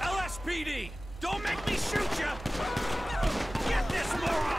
LSPD! Don't make me shoot you! Get this moron!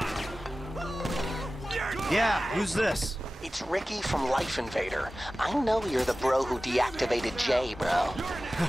Yeah, who's this? It's Ricky from Lifeinvader. I know you're the bro who deactivated Jay, bro.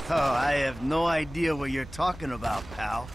Oh, I have no idea what you're talking about, pal.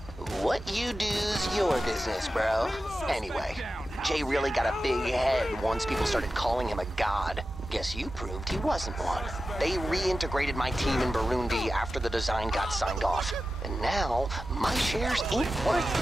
What you do's your business, bro. Anyway, Jay really got a big head once people started calling him a god. Guess you proved he wasn't one. They reintegrated my team in Burundi after the design got signed off. And now, my shares ain't worth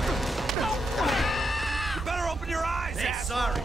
You better open your eyes, Hey, asshole! sorry.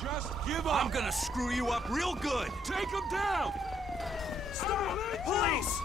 Just give up. I'm gonna screw you up real good! Take him down. Stop! Police!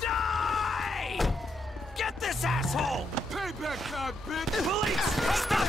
Die! Get this asshole! back down, bitch! Police! Stop!